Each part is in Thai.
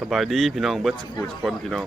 สบายดีพี่น้องเบิร์ดสกูทุกคนพี่น้อง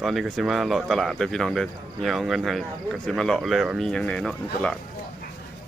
ตอนนี้ก็สิมาเลาะตลาดเลยพี่น้องเด้อมีเอาเงินให้ก็สิมาเลาะเลยว่ามีหยังแหนเนาะในตลาด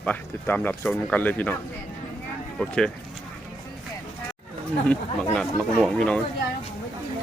ไปติดตามรับชมกันเลยพี่น้องโอเคมักหนัดมักม่วงพี่น้อง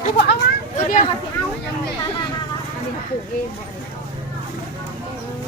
กูบอกเอามาตัวเดียวก็สิเอา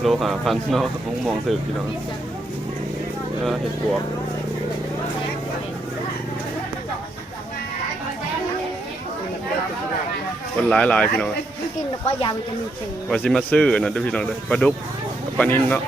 โลหะพันเนาะมักม่วงถึกพี่น้องเออเห็ดปวก คนหลายหลายๆพี่น้องกินแล้วก็ยาวิตามินซีว่าสิมาซื้อนะเด้อพี่น้องเด้อปลาดุกกับปลานินเนาะ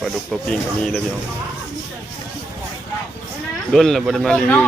ปลาดุกตัวปิ้งก็มีเด้อพี่น้องด้นแล้วบ่ได้มารีวิว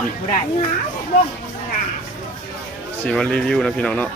สิมารีวิวนะพี่น้องเนาะ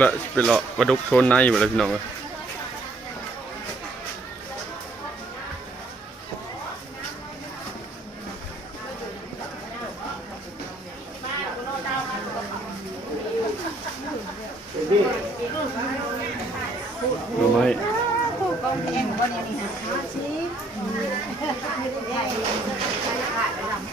ล้วสิไปเลาะปลาดุกโซนในบ่แล้วพี่น้องเอ้ยหน่อไม้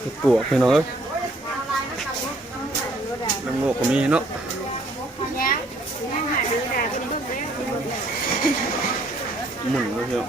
เห็ดปวกพี่น้องเอ้ น้ำโงกก็มีเนาะหมุนเลยพี่น้อง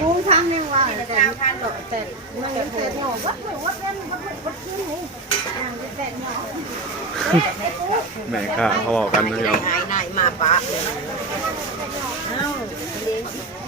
กูทำยังว่าแต่พันหรอกแต่มันเสร็จหนอวัดวัดเล่นวัดวัดขึ้นนี่เสร็จหนอแม่ค่ะเขาบอกกันนะพี่น้องหายนายมาปะเ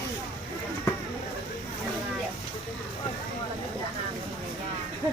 โอ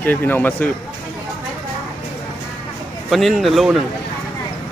เคพี่น้องมาซื้อปลานิ่นโลหนึ่ง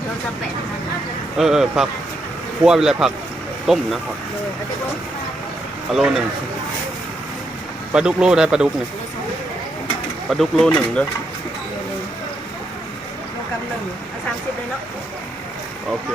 เราจะแปะเออเออผักคั่วไปเลยผักต้มนะผักอาโลหนึ่งปลาดุกโลได้ปลาดุกนี่ปลาดุกโลหนึ่งเด้อ กำหนึ่งเอาสามสิบเลยเนาะโอเค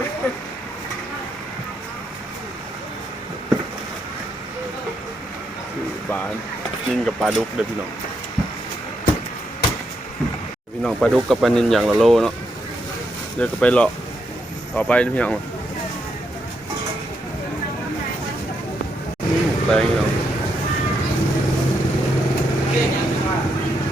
ปลานิ่นกับปลาดุกเด้อพี่น้อง พี่น้องปลาดุกกับปลานินอย่างละโลเนาะ เดี๋ยวก็ไปเลาะต่อไปนะพี่น้องแรงพี่น้อง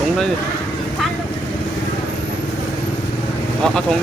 ตรงได้ดิ เอาเอาทง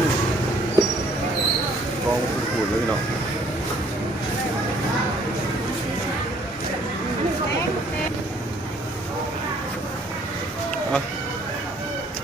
กองขูดเลยพี่น้องเอา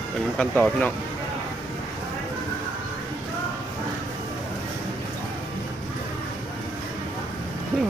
เป็นกันต่อพี่น้อง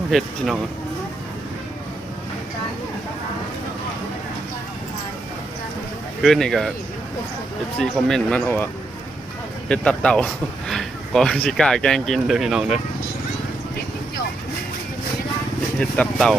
เห็ดพี่น้องคืนนี่ก็ FC คอมเมนต์มันเอาว่า เห็ดตับเต่าก็สิก้าแกงกินเด้อพี่น้องเด้อเห็ดตับเต่า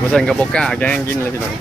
บ่ซั่นก็บ่กล้าแกงกินเลยพี่น้อง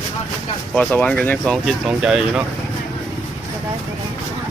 พอสวรรค์ก็ยังสองคิดสองใจอยู่เนาะ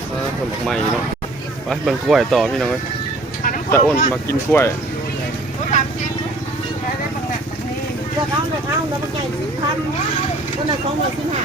เออคนบอกใหม่เนาะไปเบิ่งกล้วยต่อพี่น้องเอ้ยตาอ้นมากินกล้วยเลือกเอาเลือกเอาแล้วมันใหญ่สิบพันคนละสองหมื่นสิบห้า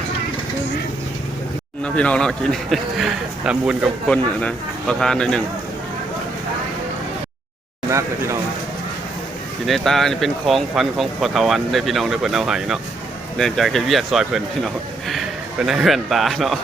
น้องพี่น้องเนาะกินทำบุญกับคนน่ะนะเราทานหน่อยหนึ่งนักเลยพี่น้องกินในตานี่เป็นของขวัญของพอทวันได้พี่น้องได้เพิ่นเอาให้เนาะเนื่องจากเฮ็ดเวียกซอยเพิ่นพี่น้องเป็นให้เพื่อนตาเนาะ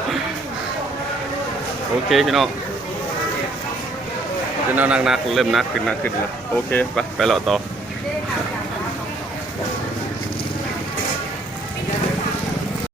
โอเคพี่น้องจะเอานักๆเริ่มนักขึ้นนักขึ้นแล้วโอเคไปไปเลาะต่อ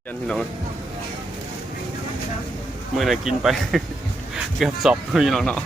กันพี่น้อง มือน่ะกินไป เกือบสอบพี่น้องเนาะ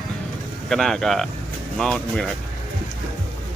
ก็น่ากะเมามือน่ะ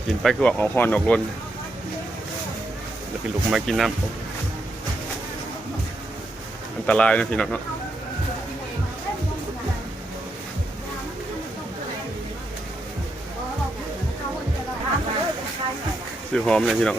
กินไปคือว่าเอาหอนออกลนจะเป็นลูกมากินน้ำอันตรายนะพี่น้องเนาะซื้อหอมเลยพี่น้อง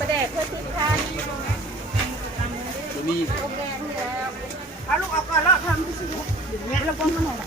ประเด็กเพื่อที่ท่าน ตัวนี้โอเคนี่แล้วเอาลูกเอาก่อนแล้วทำที่สิอย่างเงี้ยแล้วก็มาหน่อย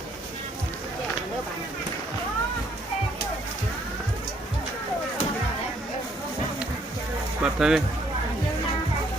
มัดเท่านี้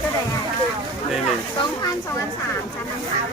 ก็ได้นี่นี่สองพันสองพันสามสามพันสาม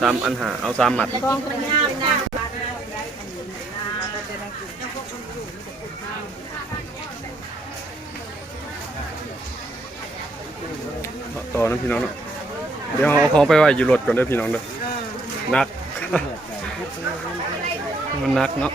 สามอันหาเอาสามหมัดกองเป็นงามนะต่อนะพี่น้องเนาะ เดี๋ยวเอาของไปไว้อยู่รถก่อนเด้อพี่น้องเด้อนัก มันนักเนาะ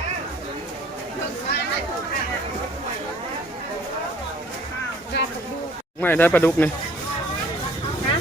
ไม่ได้ปลาดุกนี่นะ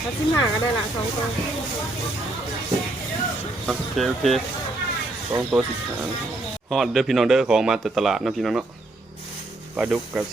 แล้วที่หาก็ได้ละสองตัวโอเค โอเคสองตัวสิบหาฮอดเด้อพี่น้องเด้อของมาแต่ตลาดนะพี่น้องเนาะปลาดุกกับ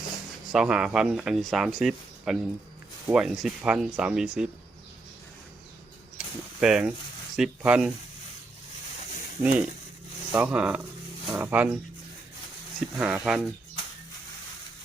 เสาหาพันอันนี้สามสิบอันนี้กล้วยสิบพันสามวีสิบ แปลงสิบพันนี่เสาหาหาพันสิบหาพัน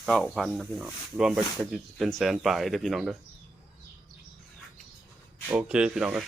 เก้าพันนะพี่น้อง รวมไปก็จะเป็นแสนปลายเด้อพี่น้องเด้อโอเคพี่น้องเอ้ย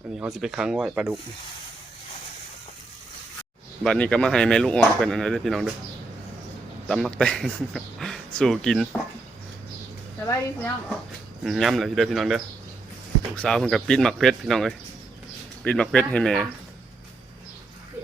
อันนี้เขาจะไปค้างไว้ปลาดุกบัดนี้ก็มาให้แม่ลูกอ่อนเพิ่นอันนั้นเด้อพี่น้องเด้อตำมักแตง สู่กิน สบายดีพี่น้อง อืมย่ำเลยพี่เด้อพี่น้องเด้อ ลูกสาวเพิ่นก็ปิดหมักเพชรพี่น้องเอ้ยปิดหมักเพชรให้แม่เ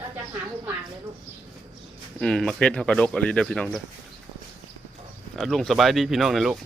อาจะหาหุกหมาเลยลูกอืมหมักเพชรเฮากระดกอะไรเด้อพี่น้องเด้ออะลุงสบายดีพี่น้องนะลูก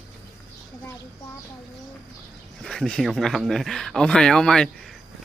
สบายดีจ้าปลาลูกสบายดีงามๆนะเอาใหม่เอาใหม่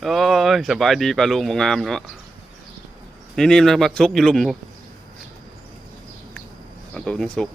โอ้ยสบายดีปลาลุงบ่งามเนาะนี่นี่นะมักซุกอยู่หลุมพุเอาตัวนึงซุก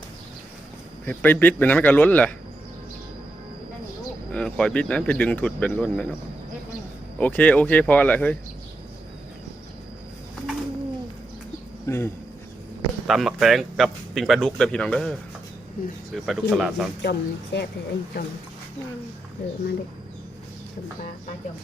ไปไปบิดเป็นนั้นมันก็ล้นแหละนั่น นี่ลูกเออคอยบิดนะไปดึงถุดเป็นล้นเลยเนาะเอ็ดนั่นโอเค โอเค พอละเฮ้ย นี่ตำหมักแตงกับปิ้งปลาดุกเด้อพี่น้องเด้ออซื้อปลาดุกตลาดซ้จมแซ่บเองจมงามเออมาเด็กจมปลาปลาจม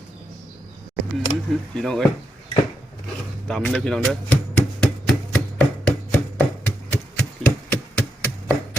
ำอื้อหือพี่น้องเอ้ยตำเด้อพี่น้องเด้อ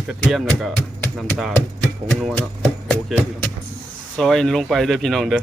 กระเทียมแล้วก็น้ำตาลผงนัวเนาะโอเคพี่น้อง ซอยลงไปเด้อพี่น้องเด้อ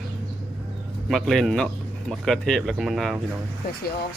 มักเล่นเนาะมะเขือเทศแล้วก็มะนาวพี่น้อง เพื่อสิออก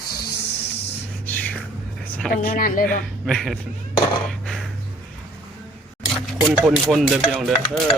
สาตรงกินั้นเลยบ่แม่นคนคนคนเด้อพี่น้องเด้อเออ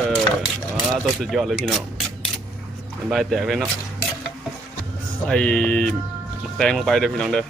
อ่าตัวสุดยอดเลยพี่น้องมันใบายแตกเลยเนาะใส่มะแตงลงไปเด้อพี่น้องเด้อ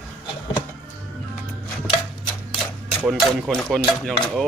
คนคนคนคนเด้อพี่น้องเด้อโอ้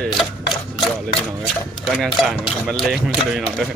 ยสุดยอดเลยพี่น้องเลยการงานสร้างมันมันเล้งเลยเด้อพี่น้องเด้อ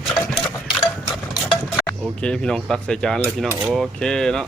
โอเคพี่น้องตักใส่จานเลยพี่น้องโอเคเนาะ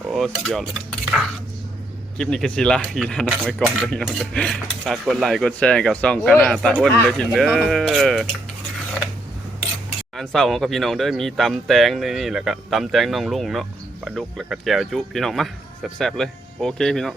โอ้สุดยอดเลยคลิปนี้ก็สิลาพี่นานังไว้ก่อนเด้อพี่น้องเด้อฝากกดไลค์กดแชร์กับซ่องกาหน้าตาอ้นเด้อพี่น้องเด้ออันเศร้าของกับพี่น้องเด้อมีตำแตงนี่แหละก็ตำแตงน้องลุงเนาะปลาดุกแล้วก็แจวจุพี่น้องมาแซ่บๆเลยโอเคพี่น้อง